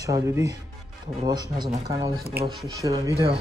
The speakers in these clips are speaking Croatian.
Ćao ljudi, dobrodošli nazad na kanal, prošli još jedan video.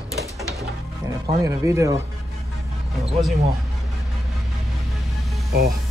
Je neplaniran video. Evo, vozimo. O.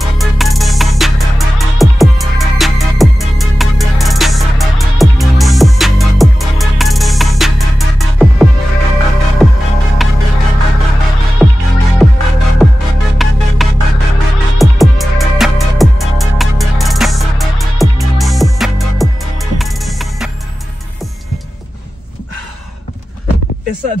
E sad,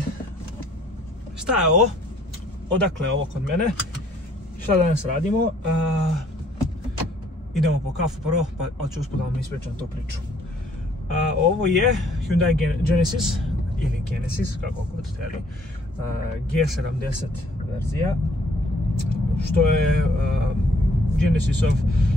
šta je ovo? Odakle je ovo kod mene? Šta danas radimo? A, idemo po kafu prvo, pa ću uspod da vam ispričam tu priču. A, ovo je Hyundai Genesis, ili Genesis, kako god htjeli, G70 verzija, što je Genesisov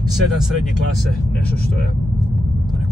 7 srednje klase, nešto što je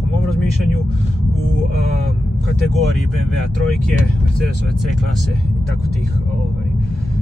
nekom mom razmišljanju u kategoriji BMW-a trojke, Mercedesove C klase i tako tih ovaj,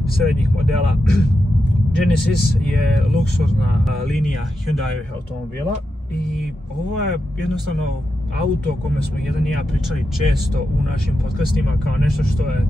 srednjih modela. Genesis je luksurna linija Hyundai automobila i ovo je jednostavno auto o kome smo jedan i ja pričali često u našim podcastima kao nešto što je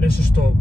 nešto što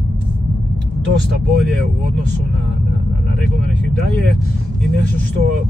dosta bolje u odnosu na, na, na regularne Hyundai i nešto što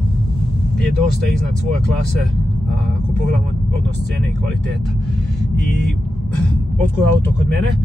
je dosta iznad svoje klase ako pogledamo odnos cijene i kvaliteta. I otkud auto kod mene?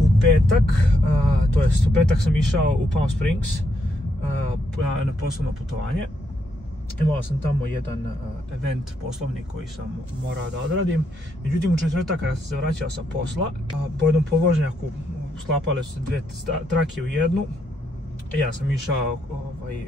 U petak, to jest u petak sam išao u Palm Springs na, poslovno putovanje. Imao sam tamo jedan event poslovni koji sam morao da odradim. Međutim, u četvrtak kada sam se vraćao sa posla, po jednom povožnjaku sklapale su dvije trake u jednu. Ja sam išao ovaj,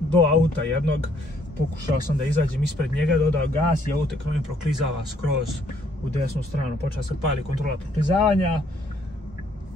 do auta jednog, pokušao sam da izađem ispred njega, dodao gas i auto kronim proklizava skroz u desnu stranu. Počela se pali kontrola proklizavanja,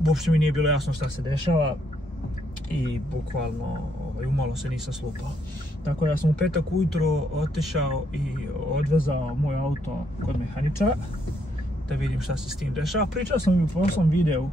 uopće mi nije bilo jasno šta se dešava i bukvalno ovaj, umalo se nisam slupao. Tako da sam u petak ujutro otišao i odvezao moj auto kod mehaničara da vidim šta se s tim dešava. Pričao sam u prošlom videu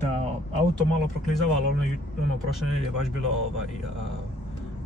da auto malo proklizava, ali ono, ono prošle nedelje baš bilo ovaj,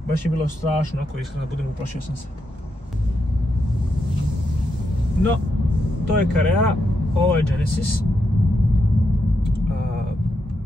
baš je bilo strašno, ako iskreno budem uplašio sam se. No, to je Carrera, ovo je Genesis.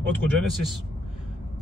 otkud Genesis,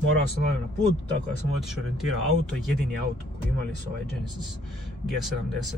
morao sam na put, tako da sam otišao orijentirao auto, jedini auto koji imali su ovaj Genesis G70.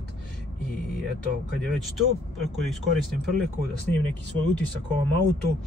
I eto, kad je već tu, ako iskoristim priliku da snimim neki svoj utisak o ovom autu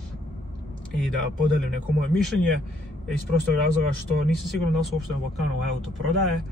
i da podelim neko moje mišljenje, iz prostog razloga što nisam siguran da li se uopšte na Balkanu ovaj auto prodaje, e,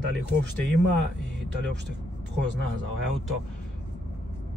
da li ih uopšte ima i da li uopšte ko zna za ovaj auto.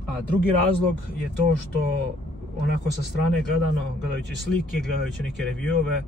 A drugi razlog je to što onako sa strane gledano, gledajući slike, gledajući neke reviewove,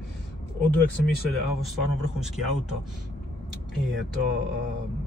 od uvijek sam mislio da je ovo stvarno vrhunski auto. I eto,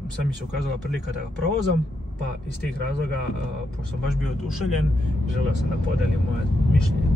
e, sad mi se ukazala prilika da ga provozam, pa iz tih razloga, e, pošto sam baš bio oduševljen, želio sam da podelim moje mišljenje.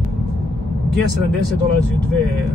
G70 dolazi u dve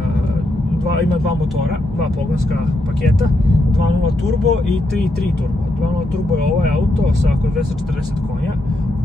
dva, ima dva motora, dva pogonska paketa, 2.0 turbo i 3.3 turbo. 2.0 turbo je ovaj auto sa oko 240 konja,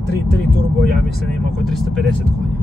3.3 turbo ja mislim ima oko 350 konja.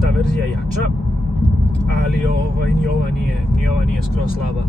ta verzija je jača, ali ovaj, ni ova nije, ni ova nije skroz slaba.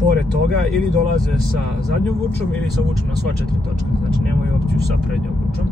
pored toga ili dolaze sa zadnjom vučom ili sa vučom na sva četiri točka. Znači nemaju opciju sa prednjom vučom.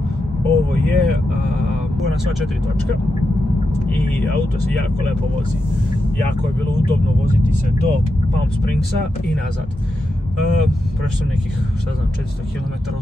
Ovo je na sva četiri točka i auto se jako lepo vozi. Jako je bilo udobno voziti se do Palm Springsa i nazad. E, sam nekih, šta znam, 400 km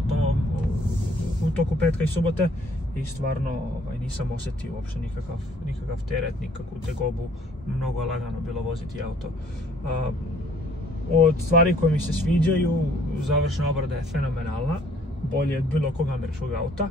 u, toku petka i subote i stvarno ovaj, nisam osjetio uopće nikakav, nikakav teret, nikakvu tegobu, mnogo je lagano bilo voziti auto. E, od stvari koje mi se sviđaju, završna obrada je fenomenalna, bolje od bilo kog američkog auta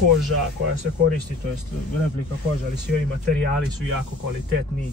koža koja se koristi, to jest replika koža, ali svi ovi materijali su jako kvalitetni.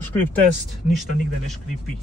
Škrip test, ništa nigde ne škripi,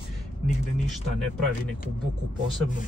nigde ništa ne pravi neku buku posebnu.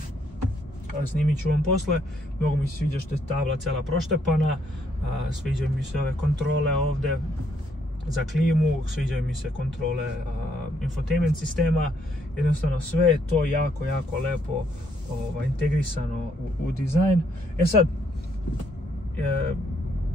Snimit ću vam posle, mnogo mi se sviđa što je tabla cijela proštepana, sviđaju mi se ove kontrole ovdje za klimu, sviđaju mi se kontrole infotainment sistema, jednostavno sve je to jako, jako lepo ovaj, integrisano u, dizajn. E sad,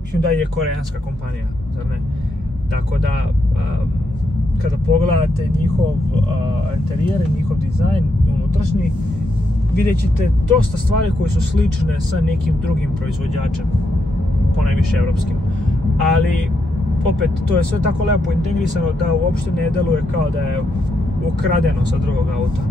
Hyundai je koreanska kompanija, zar ne? Tako da, kada pogledate njihov interijer, njihov dizajn unutrašnji, vidjet ćete dosta stvari koje su slične sa nekim drugim proizvođačem, ponajviše europskim. Ali, opet, to je sve tako lepo integrisano da uopšte ne deluje kao da je ukradeno sa drugog auta.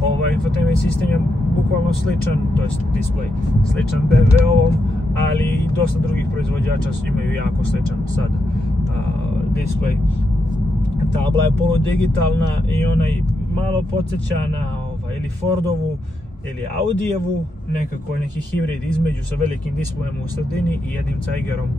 Ovaj infotainment sistem je bukvalno sličan, to jest display, sličan BMW-ovom, ali i dosta drugih proizvođača imaju jako sličan sad display. Tabla je poludigitalna i ona malo podsjeća na ovaj, ili Fordovu ili Audijevu, nekako neki hibrid između sa velikim displejem u sredini i jednim Zeigerom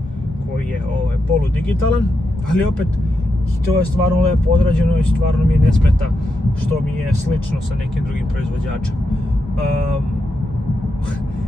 koji je ovaj, poludigitalan, ali opet to je stvarno lepo odrađeno i stvarno mi ne smeta što mi je slično sa nekim drugim proizvođačem. Um,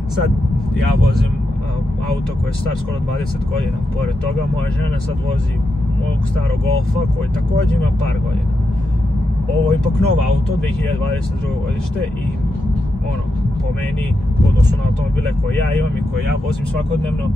sad ja vozim auto koje je star skoro 20 godina, pored toga moja žena sad vozi mog starog Golfa koji također ima par godina. Ovo je ipak nov auto, 2022. godište i ono, po meni, u odnosu na automobile koje ja imam i koje ja vozim svakodnevno,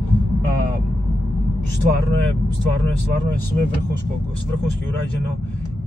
stvarno je, stvarno je, stvarno je sve vrhunsko, vrhunski urađeno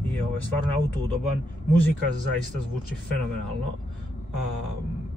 i ovo je stvarno auto udoban. Muzika zaista zvuči fenomenalno.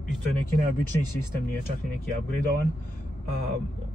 I to je neki neobičniji sistem, nije čak i neki upgradeovan.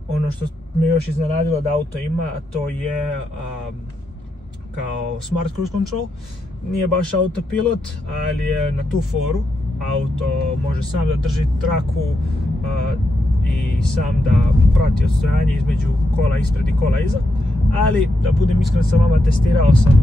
Ono što me još iznenadilo da auto ima, to je kao smart cruise control. Nije baš autopilot, ali je na tu foru. Auto može sam da drži traku i sam da prati odstojanje između kola ispred i kola iza. Ali, da budem iskren sa vama, testirao sam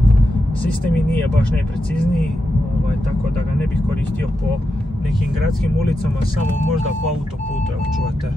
sistem i nije baš najprecizniji, ovaj, tako da ga ne bih koristio po nekim gradskim ulicama, samo možda po autoputu, evo čujete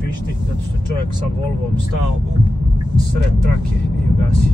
pišti, zato što čovjek sa Volvom stao u sred trake i ugasio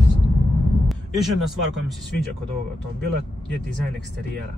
Još jedna stvar koja mi se sviđa kod ovog automobila je dizajn eksterijera.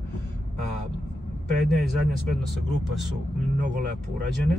Prednja i zadnja svednosa grupa su mnogo lepo urađene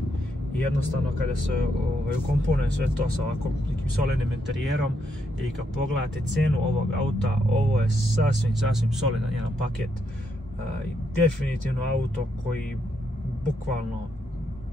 i jednostavno kada se ovaj, ukomponuje sve to sa ovako nekim solidnim interijerom i kad pogledate cenu ovog auta, ovo je sasvim, sasvim solidan jedan paket definitivno auto koji bukvalno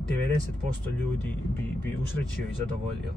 90% ljudi bi, bi usrećio i zadovoljio.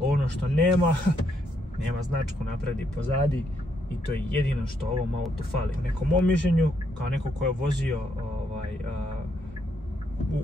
Ono što nema, nema značku napred i pozadi i to je jedino što ovom autu fali. U nekom mom mišljenju, kao neko ko je vozio ovaj,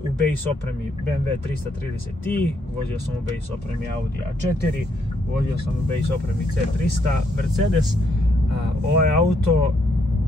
u, base opremi BMW 330i, vozio sam u base opremi Audi A4, vozio sam u base opremi C300 Mercedes. ovaj auto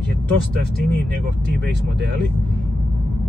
je dosta jeftiniji nego ti base modeli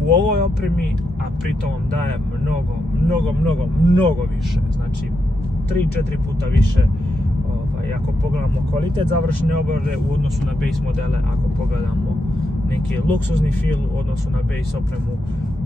u ovoj opremi, a pritom vam daje mnogo, mnogo, mnogo, mnogo više. Znači, 3-4 puta više ovaj, ako pogledamo kvalitet završene obrade u odnosu na base modele, ako pogledamo neki luksuzni fil u odnosu na base opremu,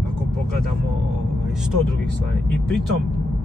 ako pogledamo ovaj, sto drugih stvari. I pritom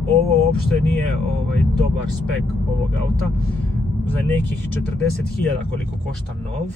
ovo uopšte nije ovaj, dobar spek ovog auta. Za nekih 40.000 koliko košta nov,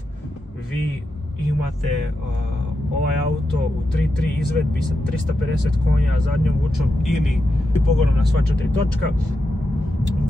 vi imate ovaj auto u 3.3 izvedbi sa 350 konja zadnjom vučom ili pogonom na sva četiri točka.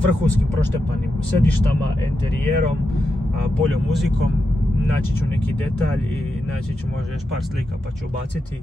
Vrhunskim proštepanim sedištama, interijerom, boljom muzikom. Naći ću neki detalj i naći ću možda još par slika pa ću ubaciti.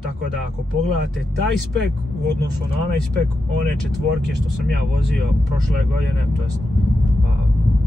Tako da ako pogledate taj spek u odnosu na onaj spek one četvorke što sam ja vozio prošle godine to jest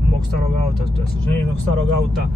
mog starog auta to jest ženinog starog auta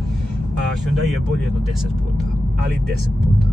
Hyundai je bolje jedno 10 puta ali 10 puta.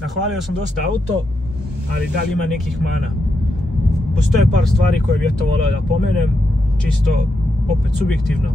Nahvalio sam dosta auto, ali da li ima nekih mana? Postoje par stvari koje bih to volio da pomenem, čisto opet subjektivno.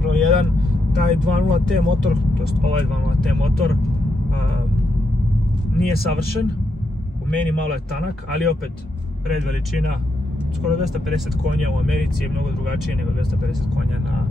Broj 1, taj 2.0T motor, to ovaj 2.0T motor, nije savršen, u meni malo je tanak, ali opet red veličina, skoro 250 konja u Americi je mnogo drugačije nego 250 konja na,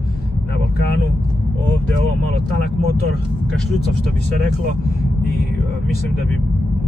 na Balkanu ovdje ovo malo tanak motor, kašljucav što bi se reklo i e, mislim da bi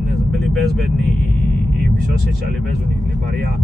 ne znam, bili bezbedni i, i bi se osjećali bezbedni ili bar ja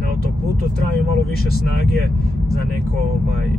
na autoputu. Traju malo više snage za neko ovaj, e,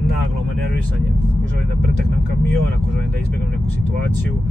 naglo manerisanje. Ako želim da preteknem kamion, ako želim da izbjegam neku situaciju,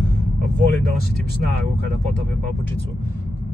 volim da osjetim snagu kada potopim papučicu.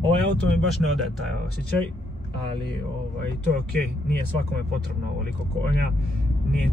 Ovaj auto mi baš ne odaje taj osjećaj, ali ovaj, to je ok, nije svakome potrebno ovoliko konja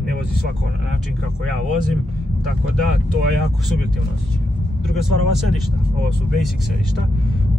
ne vozi svako na način kako ja vozim, tako da to je jako subjektivno osjećaj. Druga stvar, ova sedišta, ovo su basic sedišta,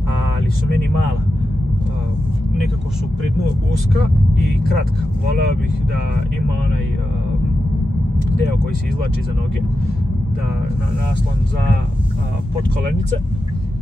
ali su meni mala. Nekako su pri dnu uska i kratka. Voleo bih da ima onaj deo koji se izvlači za noge, da na naslon za podkolenice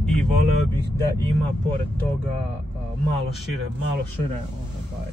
i voleo bih da ima pored toga malo šire, malo šire ovaj,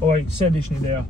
ovaj sedišnji deo.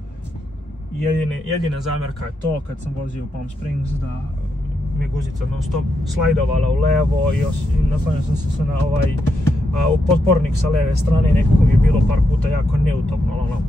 jedina zamjerka je to kad sam vozio u Palm Springs da mi je guzica non stop slajdovala u levo i naslanjao sam se na ovaj potpornik sa leve strane i nekako mi je bilo par puta jako neutopno, ono,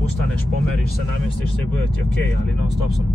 ustaneš, pomeriš se, namjestiš se i bude ti ok, ali non stop sam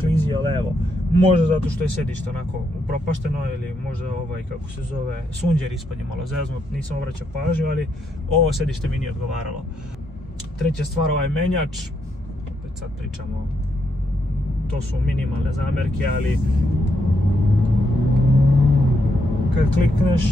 klizio levo. Možda zato što je sedište onako upropašteno ili možda ovaj, kako se zove, sunđer ispod je malo zeznut, nisam obraćao pažnju, ali ovo sedište mi nije odgovaralo. Treća stvar, ovaj menjač, opet sad pričamo, to su minimalne zamjerke, ali kad klikneš,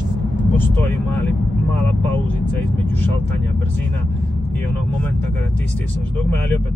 postoji mali, mala pauzica između šaltanja brzina i onog momenta kada ti stisneš dugme, ali opet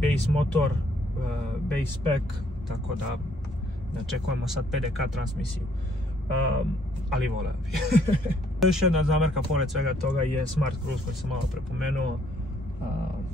base motor, uh, base spec, tako da ne čekujemo sad PDK transmisiju. Um, ali bi. Još jedna zamjerka pored svega toga je Smart Cruise koji sam malo prepomenuo. Um,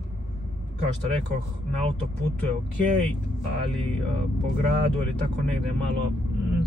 kao što rekao, na autoputu je ok, ali uh, po gradu ili tako negdje malo, mm,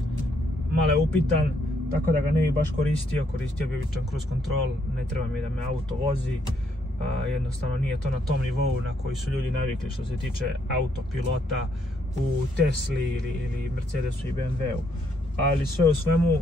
malo je upitan, tako da ga ne bi baš koristio, koristio bi običan cruise control, ne treba mi da me auto vozi, uh, jednostavno nije to na tom nivou na koji su ljudi navikli što se tiče autopilota u Tesli ili, ili Mercedesu i BMW-u. Ali sve u svemu,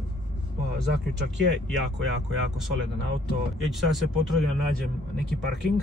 zaključak je jako, jako, jako solidan auto. Ja ću sad se potrudim da nađem neki parking,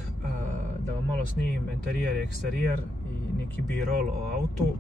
da vam malo snimim interijer i eksterijer i neki b-roll o autu.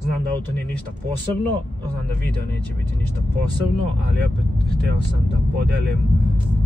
Znam da auto nije ništa posebno, znam da video neće biti ništa posebno, ali opet htio sam da podelim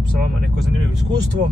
sa vama neko zanimljivo iskustvo.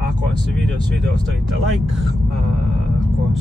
Ako vam se video svidio, ostavite like. Ako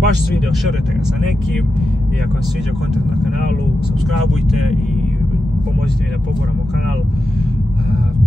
baš svidio, šerujte ga sa nekim. I ako vam se sviđa kontent na kanalu, subscribeujte i pomozite mi da poguramo kanal.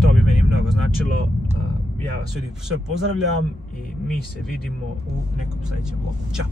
To bi meni mnogo značilo. Ja vas sve pozdravljam i mi se vidimo u nekom sljedećem vlogu. Ćao!